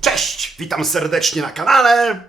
Cześć, witam serdecznie na kanale.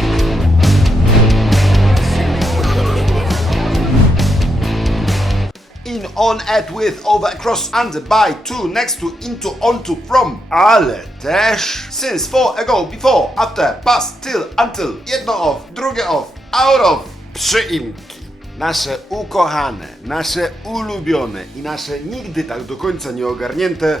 In, on, at, with, over, across, under, by, to, next to, into, onto, from, ale też since, for, ago, before, after, past, till, until, jedno of, drugie of, out of, przyimki. Nasze ukochane, nasze ulubione i nasze nigdy tak do końca nie ogarnięte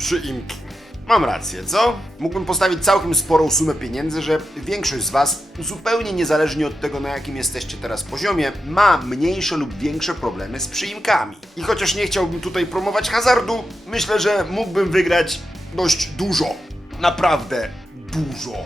przyimki. Mam rację, co? Mógłbym postawić całkiem sporą sumę pieniędzy, że większość z Was, zupełnie niezależnie od tego, na jakim jesteście teraz poziomie, ma mniejsze lub większe problemy z przyimkami. I chociaż nie chciałbym tutaj promować hazardu, myślę, że mógłbym wygrać dość dużo. Naprawdę dużo.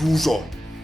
Dużo.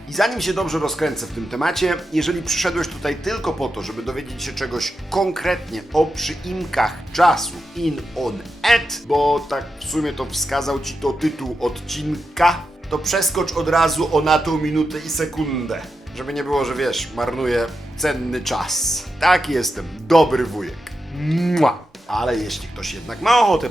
I zanim się dobrze rozkręcę w tym temacie, jeżeli przyszedłeś tutaj tylko po to, żeby dowiedzieć się czegoś konkretnie o przyimkach czasu in, on, at, bo tak w sumie to wskazał ci to tytuł odcinka, to przeskocz od razu o na tą minutę i sekundę. Żeby nie było, że wiesz, marnuję cenny czas. Tak jestem, dobry wujek. Mua. Ale jeśli ktoś jednak ma ochotę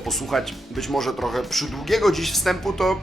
posłuchać być może trochę przydługiego dziś wstępu, to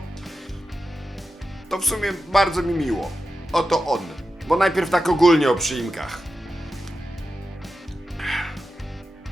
to w sumie bardzo mi miło. Oto on. Bo najpierw tak ogólnie o przyimkach.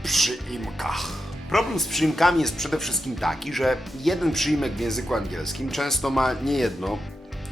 Przyimkach. Problem z przyimkami jest przede wszystkim taki, że jeden przyimek w języku angielskim często ma nie jedno,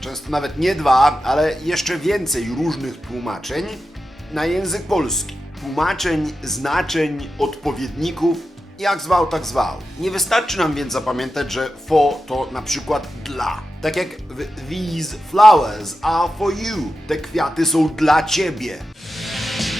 często nawet nie dwa, ale jeszcze więcej różnych tłumaczeń na język polski. Tłumaczeń, znaczeń, odpowiedników jak zwał, tak zwał. Nie wystarczy nam więc zapamiętać, że for to na przykład dla. Tak jak w These flowers are for you. Te kwiaty są dla ciebie.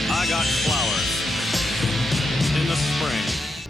I got flowers in the spring.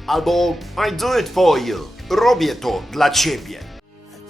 Albo I do it for you. Robię to dla ciebie.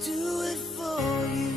do it for you.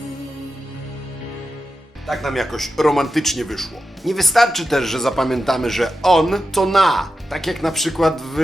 Tak nam jakoś romantycznie wyszło. Nie wystarczy też, że zapamiętamy, że on to na. Tak jak na przykład w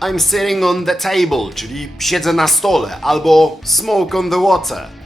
I'm sitting on the table, czyli siedzę na stole, albo smoke on the water.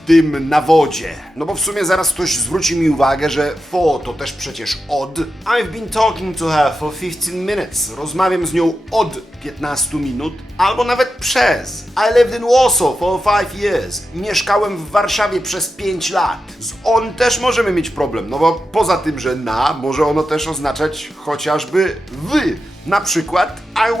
Dym na wodzie. No bo w sumie zaraz ktoś zwróci mi uwagę, że for to też przecież od. I've been talking to her for 15 minutes. Rozmawiam z nią od 15 minut, albo nawet przez. I lived in Warsaw for 5 years. Mieszkałem w Warszawie przez 5 lat. Z on też możemy mieć problem, no bo poza tym, że na, może ono też oznaczać chociażby wy. Na przykład I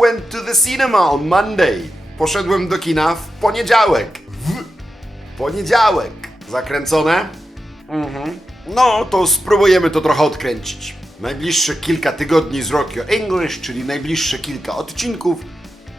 went to the cinema on Monday. Poszedłem do kina w poniedziałek. W Poniedziałek. Zakręcone? Mhm. No, to spróbujemy to trochę odkręcić. Najbliższe kilka tygodni z Rock Your English, czyli najbliższe kilka odcinków,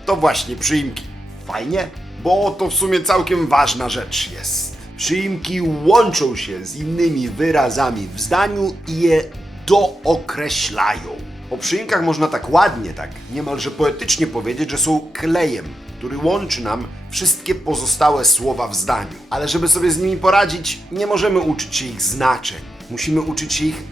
to właśnie przyimki. Fajnie? Bo to w sumie całkiem ważna rzecz jest. Przyimki łączą się z innymi wyrazami w zdaniu i je dookreślają. O przyimkach można tak ładnie, tak niemalże poetycznie powiedzieć, że są klejem, który łączy nam wszystkie pozostałe słowa w zdaniu. Ale żeby sobie z nimi poradzić, nie możemy uczyć się ich znaczeń. Musimy uczyć się ich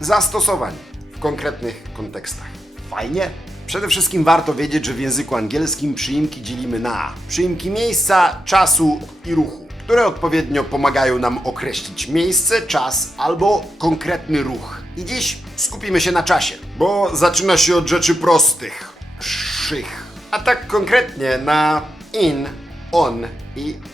zastosowań w konkretnych kontekstach. Fajnie? Przede wszystkim warto wiedzieć, że w języku angielskim przyimki dzielimy na przyimki miejsca, czasu i ruchu, które odpowiednio pomagają nam określić miejsce, czas albo konkretny ruch. I dziś skupimy się na czasie, bo zaczyna się od rzeczy prostych, szych, a tak konkretnie na in, on i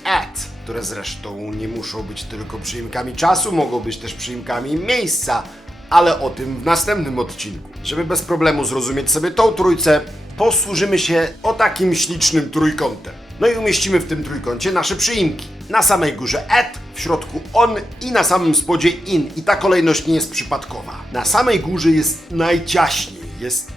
at, które zresztą nie muszą być tylko przyimkami czasu, mogą być też przyimkami miejsca, ale o tym w następnym odcinku. Żeby bez problemu zrozumieć sobie tą trójcę, posłużymy się o takim ślicznym trójkątem. No i umieścimy w tym trójkącie nasze przyimki. Na samej górze at, w środku on i na samym spodzie in. I ta kolejność nie jest przypadkowa. Na samej górze jest najciaśniej, jest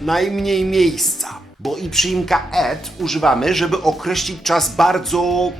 najmniej miejsca. Bo i przyimka at używamy, żeby określić czas bardzo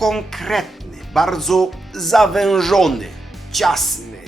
konkretny, bardzo zawężony, ciasny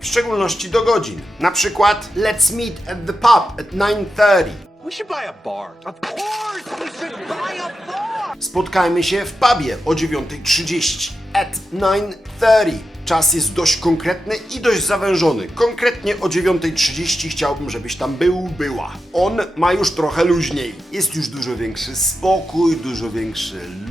w szczególności do godzin. Na przykład Let's meet at the pub at 9.30. We should buy a bar. Of course, we should buy a bar. Spotkajmy się w pubie o 9.30 at 9.30. Czas jest dość konkretny i dość zawężony. Konkretnie o 9.30 chciałbym, żebyś tam był, była. On ma już trochę luźniej. Jest już dużo większy spokój, dużo większy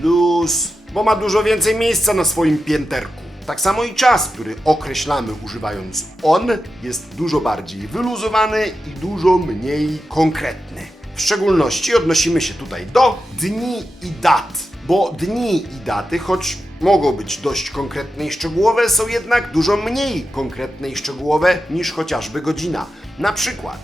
luz, bo ma dużo więcej miejsca na swoim pięterku. Tak samo i czas, który określamy używając on, jest dużo bardziej wyluzowany i dużo mniej konkretny. W szczególności odnosimy się tutaj do dni i dat, bo dni i daty, choć mogą być dość konkretne i szczegółowe, są jednak dużo mniej konkretne i szczegółowe niż chociażby godzina. Na przykład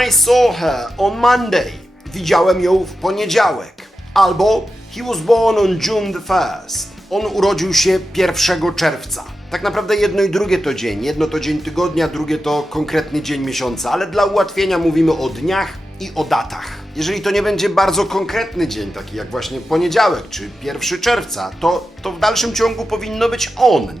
I saw her on Monday. Widziałem ją w poniedziałek. Albo He was born on June the 1st. On urodził się 1 czerwca. Tak naprawdę jedno i drugie to dzień. Jedno to dzień tygodnia, drugie to konkretny dzień miesiąca, ale dla ułatwienia mówimy o dniach i o datach. Jeżeli to nie będzie bardzo konkretny dzień, taki jak właśnie poniedziałek czy 1 czerwca, to, to w dalszym ciągu powinno być on.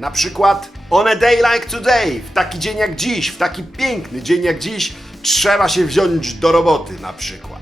Na przykład on a day like today, w taki dzień jak dziś, w taki piękny dzień jak dziś, trzeba się wziąć do roboty na przykład.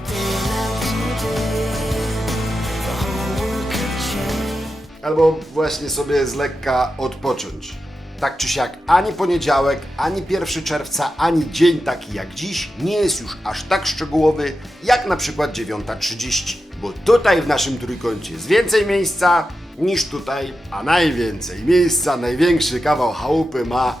Albo właśnie sobie z lekka odpocząć. Tak czy siak, ani poniedziałek, ani 1 czerwca, ani dzień taki jak dziś nie jest już aż tak szczegółowy jak na przykład 9.30. Bo tutaj w naszym trójkącie jest więcej miejsca niż tutaj, a najwięcej miejsca, największy kawał chałupy ma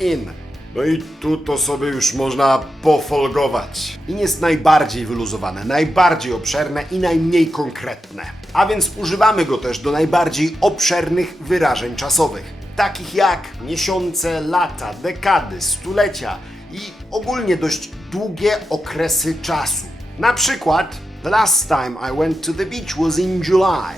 in. No i tu to sobie już można pofolgować. In jest najbardziej wyluzowane, najbardziej obszerne i najmniej konkretne. A więc używamy go też do najbardziej obszernych wyrażeń czasowych, takich jak miesiące, lata, dekady, stulecia i ogólnie dość długie okresy czasu. Na przykład The last time I went to the beach was in July.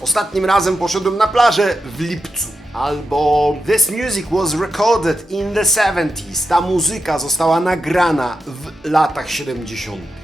Ostatnim razem poszedłem na plażę w lipcu. Albo This music was recorded in the 70s. Ta muzyka została nagrana w latach 70.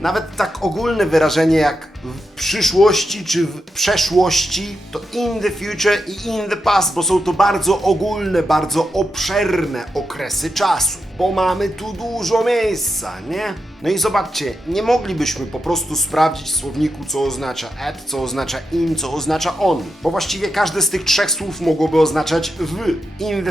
Nawet tak ogólne wyrażenie jak w przyszłości czy w przeszłości to in the future i in the past, bo są to bardzo ogólne, bardzo obszerne okresy czasu, bo mamy tu dużo miejsca, nie? No i zobaczcie, nie moglibyśmy po prostu sprawdzić w słowniku, co oznacza at, co oznacza in, co oznacza on, bo właściwie każde z tych trzech słów mogłoby oznaczać w in the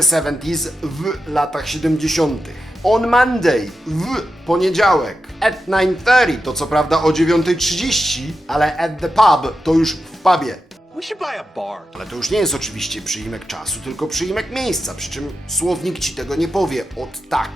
70s, w latach 70. On Monday, w poniedziałek. At 9.30 to co prawda o 9.30, ale at the pub to już w pubie. We should buy a bar. Ale to już nie jest oczywiście przyimek czasu, tylko przyimek miejsca, przy czym słownik ci tego nie powie od tak.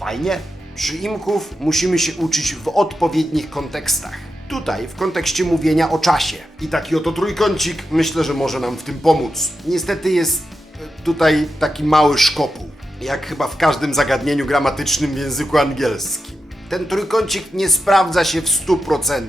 Fajnie? Przyimków musimy się uczyć w odpowiednich kontekstach. Tutaj w kontekście mówienia o czasie. I taki oto trójkącik myślę, że może nam w tym pomóc. Niestety jest e, tutaj taki mały szkopuł, jak chyba w każdym zagadnieniu gramatycznym w języku angielskim. Ten trójkącik nie sprawdza się w 100%.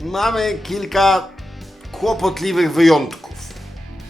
Mamy kilka kłopotliwych wyjątków.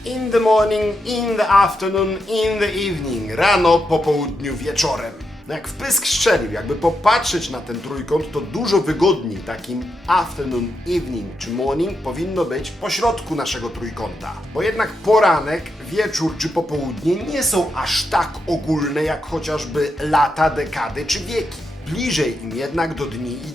In the morning, in the afternoon, in the evening. Rano, po południu, wieczorem. No jak w pysk strzelił, jakby popatrzeć na ten trójkąt, to dużo wygodniej takim afternoon, evening czy morning powinno być po środku naszego trójkąta. Bo jednak poranek, wieczór czy popołudnie nie są aż tak ogólne jak chociażby lata, dekady czy wieki. Bliżej im jednak do dni i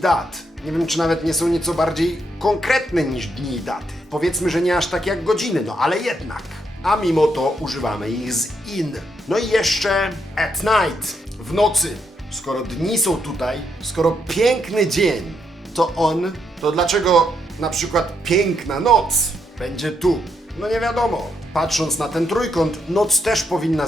dat. Nie wiem, czy nawet nie są nieco bardziej konkretne niż dni i daty. Powiedzmy, że nie aż tak jak godziny, no ale jednak. A mimo to używamy ich z in. No i jeszcze at night, w nocy. Skoro dni są tutaj, skoro piękny dzień to on, to dlaczego na przykład piękna noc będzie tu? No nie wiadomo. Patrząc na ten trójkąt, noc też powinna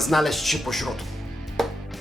znaleźć się po środku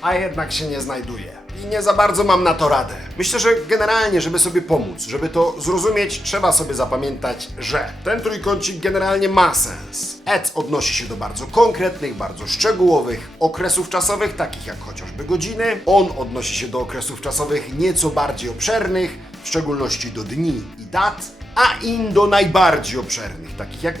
a jednak się nie znajduje. I nie za bardzo mam na to radę. Myślę, że generalnie, żeby sobie pomóc, żeby to zrozumieć, trzeba sobie zapamiętać, że ten trójkącik generalnie ma sens. Ed odnosi się do bardzo konkretnych, bardzo szczegółowych okresów czasowych, takich jak chociażby godziny. On odnosi się do okresów czasowych nieco bardziej obszernych, w szczególności do dni i dat a in do najbardziej obszernych, takich jak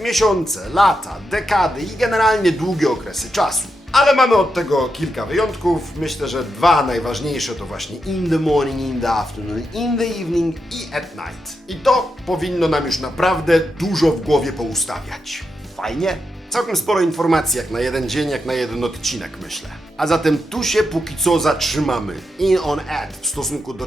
miesiące, lata, dekady i generalnie długie okresy czasu. Ale mamy od tego kilka wyjątków. Myślę, że dwa najważniejsze to właśnie in the morning, in the afternoon, in the evening i at night. I to powinno nam już naprawdę dużo w głowie poustawiać. Fajnie? Całkiem sporo informacji jak na jeden dzień, jak na jeden odcinek, myślę. A zatem tu się póki co zatrzymamy. In on at w stosunku do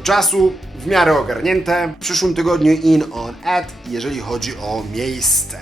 czasu, w miarę ogarnięte. W przyszłym tygodniu in on at, jeżeli chodzi o miejsce.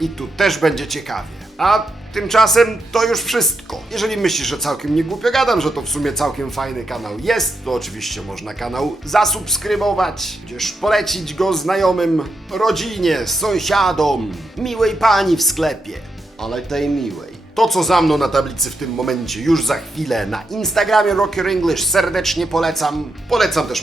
I tu też będzie ciekawie. A tymczasem to już wszystko. Jeżeli myślisz, że całkiem nie głupio gadam, że to w sumie całkiem fajny kanał jest, to oczywiście można kanał zasubskrybować, gdzież polecić go znajomym, rodzinie, sąsiadom, miłej pani w sklepie, ale tej miłej. To, co za mną na tablicy w tym momencie, już za chwilę na Instagramie Rocker English serdecznie polecam. Polecam też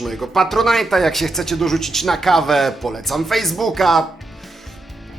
mojego Patronite'a, jak się chcecie dorzucić na kawę. Polecam Facebooka.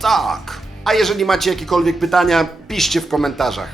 Tak. A jeżeli macie jakiekolwiek pytania, piszcie w komentarzach.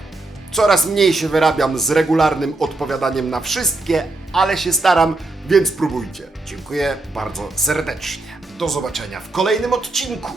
Coraz mniej się wyrabiam z regularnym odpowiadaniem na wszystkie, ale się staram, więc próbujcie. Dziękuję bardzo serdecznie. Do zobaczenia w kolejnym odcinku.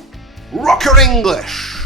Rocker English!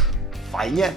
Fajnie?